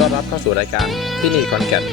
ต้อนรับเข้าสู่รายการที่นี่คอนแก่น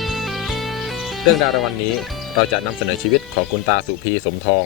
เรื่องราวในวันนี้เราจะนำเสนอชีวิตของคุณตาสุพีสมทอง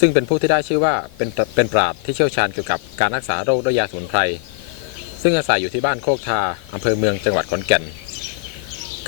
ซึ่งเป็นผู้ที่ได้ชื่อว่าเป็นเป็นปราชญ์ที่เชี่ยวชาญเกี่ยวกับการรักษาโรคด้วยยาสมุนไพรซึ่งอาศัยอยู่ที่บ้านโคกทาอำเภอเมืองจังหวัดขอนแก่น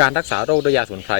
การรักษาโรคด้วยยาสมุนไพร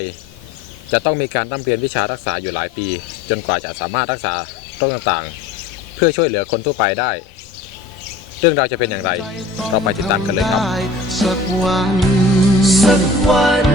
จะต้องมีการร่ำเรียนวิชารักษาอยู่หลายปี จนกว่าจะสามารถรักษาโรคต่างๆ เพื่อช่วยเหลือคนทั่วไปได้ เรื่องราวจะเป็นอย่างไร เราไปติดตามกันเลยครับ สักวัน สักวัน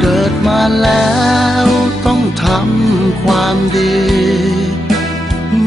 เกิดมาแล้วต้องทำความดี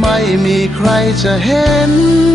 ไม่มีใครจะเห็น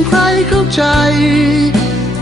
ใครเข้าใจ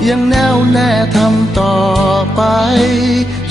ยังแน่วแน่ทำต่อไป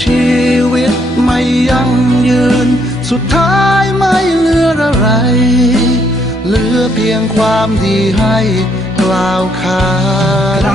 ชีวิตไม่ยั่งยืน สุดท้ายไม่เหลืออะไร เหลือเพียงความดีให้กล่าวขาน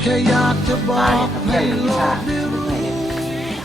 แค่อยากจะบอตากเนี่ยครับให้เรียนโลวิชากได้สมุนรู้ไพรเนี่ย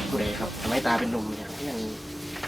ผู้ใดครับทำไมตาเป็นหนุ่มเนี่ยเรียน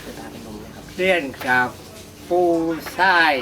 เรียนตาเป็นหนุ่มเนะครับเรียนจากปูทราย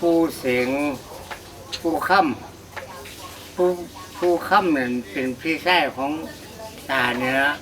ปูเสียงปูค่ำปูปูค่ำนั่นเป็นพี่ชายของตาเนี่ยละ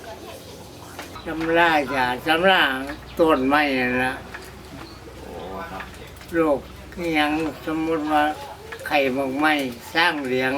จำราจาจำราต้นไม้นั่นละโอ้ครับ โรคอิหยังสมมติว่าไข่หมกไม้สร้างเหลียง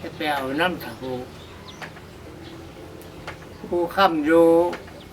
จะไปเอาน้ำถูปูค่ำอยู่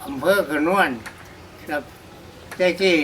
อำเภอกระนวนกับเจ้าที่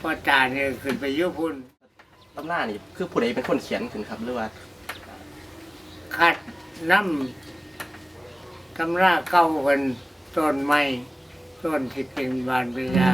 พ่อตาเนี่ยขึ้นไปอยุพุ่นตำรานี่คือผู้ใดเป็นคนเขียนถึงครับหรือว่าคัดน้ำตำราเก้ากันต้นไม้ต้นที่เป็นบานเป็นยา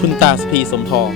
คุณตาสพีสมทอง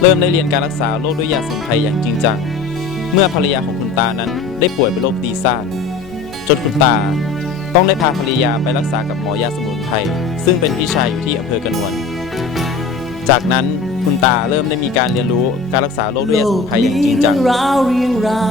เริ่มได้เรียนการรักษาโรคด้วยยาสมุนไพรอย่างจริงจัง เมื่อภรรยาของคุณตานั้นได้ป่วยเป็นโรคดีซ่านจนคุณตาต้องได้พาภรรยาไปรักษากับหมอยาสมุนไพรซึ่งเป็นพี่ชายอยู่ที่อำเภอกระนวน จากนั้นคุณตาเริ่มได้มีการเรียนรู้การรักษาโรคด้วยยาสมุนไพรอย่างจริงจัง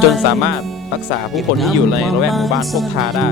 จนสามารถรักษาผู้คนที่อยู่ในละแวกหมู่บ้านพวกทาได้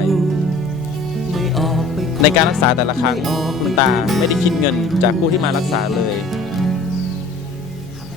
ในการรักษาแต่ละครั้งคุณตาไม่ได้คิดเงินจากผู้ที่มารักษาเลย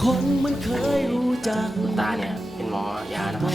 คนมันเคยรู้จักคุณตาเนี่ยเป็นหมอยานะครับ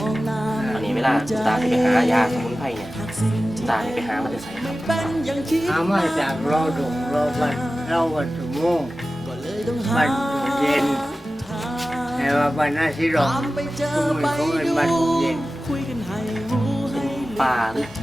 อันนี้เวลาคุณตาจะไปหายาสมุนไพรเนี่ยคุณตาเนี่ยไปหามาจะใส่ครับเป็นอย่างคิดหามาจากรอดงรอบันเราวันถุงโมงก็เลยต้องหาบันถุงเย็นแต่ว่าบันนาสิรอกตามไปเจอทุกไปมือเขาเป็นดูบันถุงเย็นคุยกันให้รู้เป็ให้นปลาหรือเป็นตรง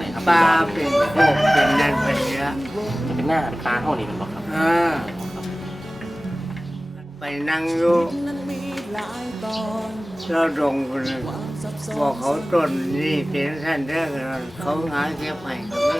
ไหนครับปลาเป็นโคกเป็นนั่นเป็นเนื้อจะเป็นหน้าเป็นปลาเท่านี้เป็นบอกครับอ่าไปนั่งอยู่นั้นมีหลายตอนเราดงคนหนึ่งซับซ้บออกนเขาต้นนี่เป็นท่านเด้อเขาหาเก็บให้ก็ไม่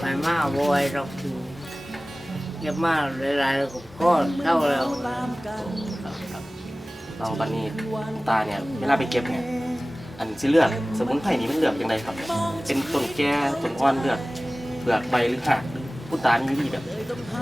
ไปมาบอยดอกอยู่เก็บมาหลายๆก็ก็เท่าแล้วตามกันครับครับเราบันนี้คุณตาเนี่ยเวลาไปเก็บเนี่ย อันสิเลือกสมุนไพรนี่มันเลือกยังไงครับ เป็นต้นแก่ต้นอ่อนเลือกเปลือกใบหรือหักหรือคุณตามีวิธีแบบ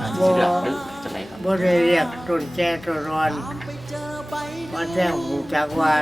อ่าสิเลือกหรือจังไหนครับบ่ได้เรียกต้นแก่ต้นร้อนไปเจอไปมาแจ้งหูจักว่า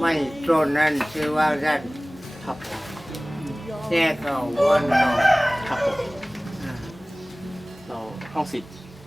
ไม่ต้นนั้นชื่อว่าท่านครับแก่เก่าว่อนเก่าครับผมอ่าเราห้องสิ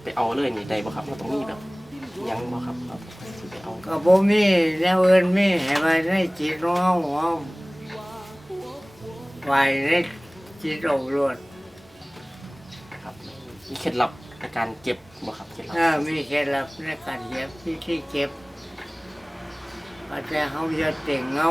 ไปเอาเลยนี่ได้บ่ครับเราต้องมีแบบหยังบ่ครับ ก็บ่มีแนวอื่นมีให้ไว้ในจิตของเฮาเฮาไว้ในจิตอกรวดครับมีเคล็ดลับในการเก็บบ่ครับเคล็ดลับถ้ามีเคล็ดลับในการเก็บที่ที่เก็บก็จะเฮาจะเต่งเงา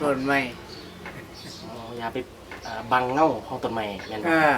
ต้นไม้อ๋ออย่าไปอ่าบังเงาของต้นไม้แม่นบ่เออ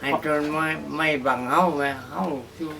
ให้ต้นไม้ไม่บังเฮาไว้เฮาอยู่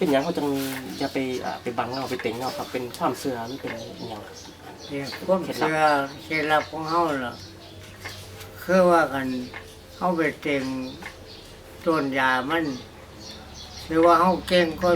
เป็นหยังเขาจึงอย่าไปอ่าไปบังเงาไปเต็งเงาครับเป็นความเชื่อหรือเป็นอิหยังครับ เนี่ยความเชื่อเคล็ดลับของเฮาล่ะคือว่ากันเฮาไปเต่งต้นยามันหรือว่าเฮาเก่งก็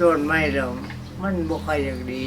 ต้นไม้แล้วมันบ่ค่อยอยากดี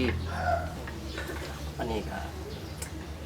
อันนี้ก็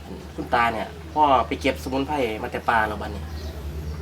อันคุณตาเนี่ยพ่อไปเก็บสมุนไพรมาแต่ป่าแล้วบัดนี้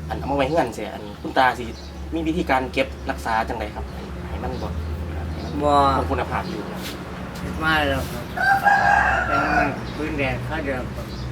อันเอามาไว้เฮือนเสียอันคุณตาสิมีวิธีการเก็บรักษาจังไดครับให้มันบ่ ให้มันบ่คงคุณภาพอยู่นะมาแล้วครับแต่มันพื้นแดดเขาเดี๋ยว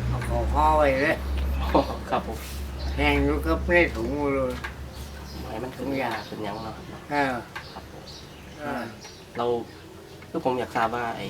เอาของห่อไว้เลยครับผมแห้งอยู่กับในถุงเลยให้มันเป็นยาเป็นหยังเนาะเออครับผมเออเราคือผมอยากทราบว่าไอ้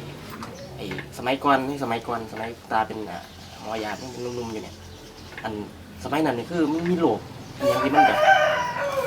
ไอ้สมัยก่อนนี่สมัยก่อนสมัยตาเป็นอ่าหมอยาเป็นหนุ่มๆอยู่เนี่ยอันสมัยนั้นนี่คือมันมีโรคอหย่างที่มันแบบ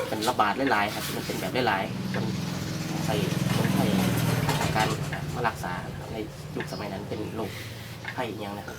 เป็นระบาดหลายๆครับมันเป็นแบบหลายๆจนใส่คนไข้การมารักษาในยุคสมัยนั้นเป็นโรคไข้ยังนะครับ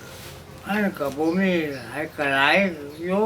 อันก็บ่มีหลายก็หลายอยู่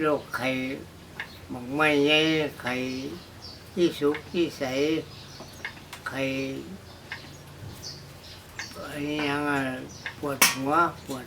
โรคไข้บักไม่ใหญ่ไข้ที่สุกที่ใสไข้อันนี้ยังปวดหัวปวด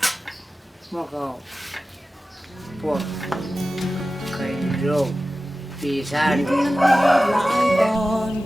มันก็พวกไข้โรค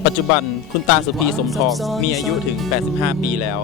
ปัจจุบันคุณตาสุพีสมทองมีอายุถึง 85 ปีแล้ว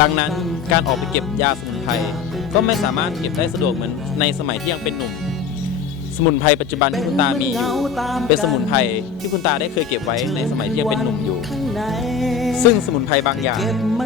ดังนั้นการออกไปเก็บยาสมุนไพรก็ไม่สามารถเก็บได้สะดวกเหมือนในสมัยที่ยังเป็นหนุ่ม สมุนไพรปัจจุบันที่คุณตามีอยู่ เป็นสมุนไพรที่คุณตาได้เคยเก็บไว้ในสมัยที่ยังเป็นหนุ่มอยู่ ซึ่งสมุนไพรบางอย่าง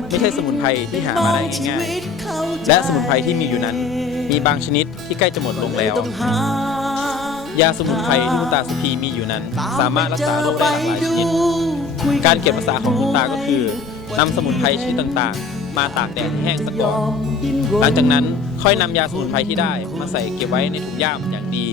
ไม่ใช่สมุนไพรที่หามาได้ง่ายๆและสมุนไพรที่มีอยู่นั้น มีบางชนิดที่ใกล้จะหมดลงแล้ว ยาสมุนไพรที่คุณตาสุพีมีอยู่นั้น สามารถรักษาโรคได้หลากหลายชนิดการเก็บรักษาของคุณตาก็คือนำสมุนไพรชนิดต่างๆ มาตากแดดให้แห้งซะก่อนหลังจากนั้นค่อยนำยาสมุนไพรที่ได้มาใส่เก็บไว้ในถุงย่ามอย่างดี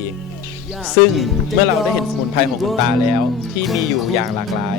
ซึ่งเมื่อเราได้เห็นสมุนไพรของคุณตาแล้วที่มีอยู่อย่างหลากหลาย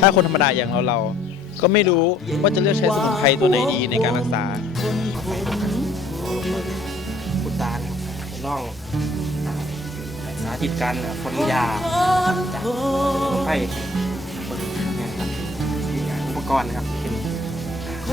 ถ้าคนธรรมดาอย่างเราเราก็ไม่รู้ว่าจะเลือกใช้สมุนไพรตัวไหนดีในการรักษาคุณตาเนี่ยลอง สาธิตการพ่นยาจากสมุนไพรเปิดเนี่ยครับมีอุปกรณ์นะครับเป็น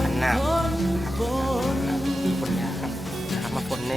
ขันน้ำนะครับมีพ่นยาครับนะครับมาพ่นใน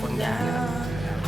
พ่นยานะครับ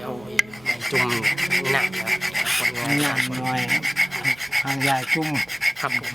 เอ้ไม้จุ่มหนักนะครับพ่นยาหนักหน่อยทางยาจุ่มครับผม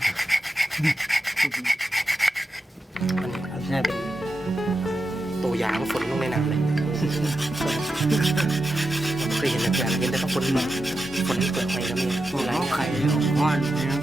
อันนี้ครับใช่เป็นตัวยางฝนลงในน้ำเลยเคยเห็นแต่อย่างเห็นแต่ต้องฝนลงฝนเปิดไฟแล้วมีพวมีกหลายเขาอย่างไข่ห้อนเนี่ย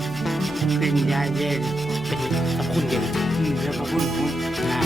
เป็นยาเย็นเป็นตะคุ่นเย็นอืมแล้วก็พุ่งพุ่งนะ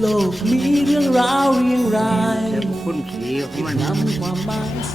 โลกมีเรื่องราวเรียงรายแล้วก็พุ่นขีของมันนำความหมายส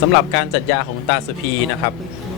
สำหรับการจัดยาของคุณตาสุพีนะครับ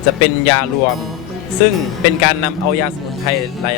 จะเป็นยารวม ซึ่งเป็นการนำเอายาสมุนไพร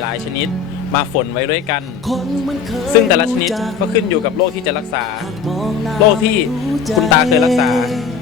หลาย ๆ ชนิด มาฝนไว้ด้วยกันคนมันเคยซึ่งแต่ละชนิดก็ขึ้นอยู่กับโรคที่จะรักษามองหน้าโรคที่คุณตาเคยรักษา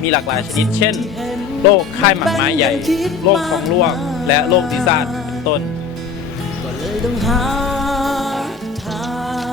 มีหลากหลายชนิด เช่น โรคไข้หมักไม้ใหญ่ โรคท้องร่วง และโรคดีซาดเป็นต้นก็เลยต้องหาทา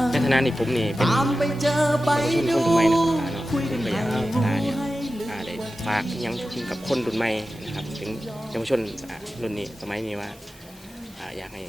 งในฐานะนี่ผมนี่เป็นตามไปเจอไปคนดูรุ่นใหม่นะครับคุยคุกัณนก็ให้อยากให้รู้ตาเนี่ยให้ลึกอ่าได้ ฝากอิหยังถึงกับคนรุ่นใหม่นะครับถึงเยาวชนอ่ารุ่นนี้สมัยนี้ว่าอ่าอยากให้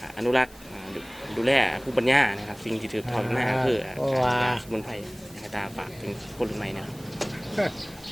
อ่าอนุรักษ์อ่าดูดูแลผู้ปัญญานะครับ สิ่งที่ถือทอดมาก็คืออ่าการยาสมุนไพรอยากให้ตาฝากถึงคนรุ่นใหม่นะครั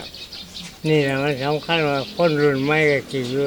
บนี่แหละมันสำคัญว่าคนรุ่นใหม่ก็กี่อยู่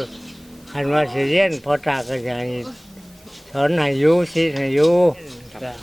คันว่าสิเรียนพอตาก็จะให้สอนให้อยู่สิให้อยู่ครับก็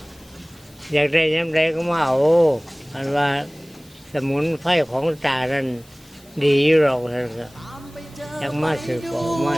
อยากได้ย้ำใดก็มาเอาคันว่า สมุนไพรของตานั้นดีอยู่หรอกท่านก็อยากมาสืบออกมา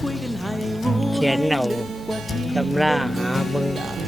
คุยกันให้รู้เขียนเอาว่าที่ตำราหาเบิ่ง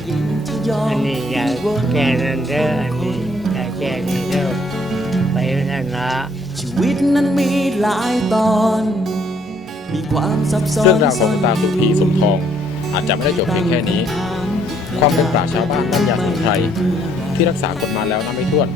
ยินจะยอมอันนี้อยากแก้นั่นเด้ออันนี้อยากแก้นี่เด้อไปนั่นละชีวิตนั้นมีหลายตอนมีความซับซ้อนเรื่องราวของคุณตาสุพีสมทอง อาจจะไม่ได้จบเพียงแค่นี้ ความเป็นปราชญ์ชาวบ้านด้านยาสมุนไพรที่รักษาคนมาแล้วนับไม่ถ้วน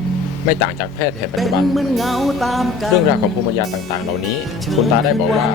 ไม่ต่างจากแพทย์แผนปัจเป็จุนบันเหมือนเงาตามกัน เรื่องราวของภูมิปัญญาต่างๆ เหล่านี้ คุณตาได้บอกว่า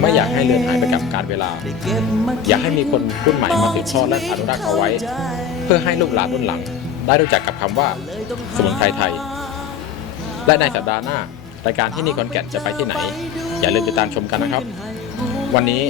ไม่อยากให้เลือนหายไปกับการเวลาได้เก็บมอยากให้มีคนรุ่นใหม่มาสืบทอดและอนุรักษ์เอาไว้ เพื่อให้ลูกหลานรุ่นหลัง ได้รู้จักกับคำว่า สมุนไพรไทย และในสัปดาห์หน้ารายการที่นี่คอนแก่นจะไปที่ไหน อย่าลืมติดตามชมกันนะครับ วันนี้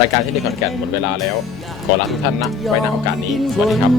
รายการที่นี่ขอนแก่นหมดเวลาแล้ว ขอลาทุกท่านนะไว้ในโอกาสนี้สวัสดีครับ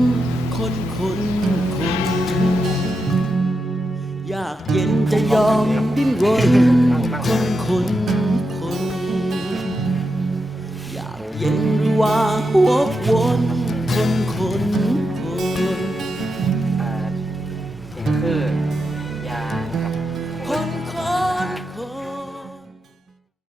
ากเย็นจะยอมดิ้นรนคนคนคน อยากเย็นหรือว่าหัววนคนคน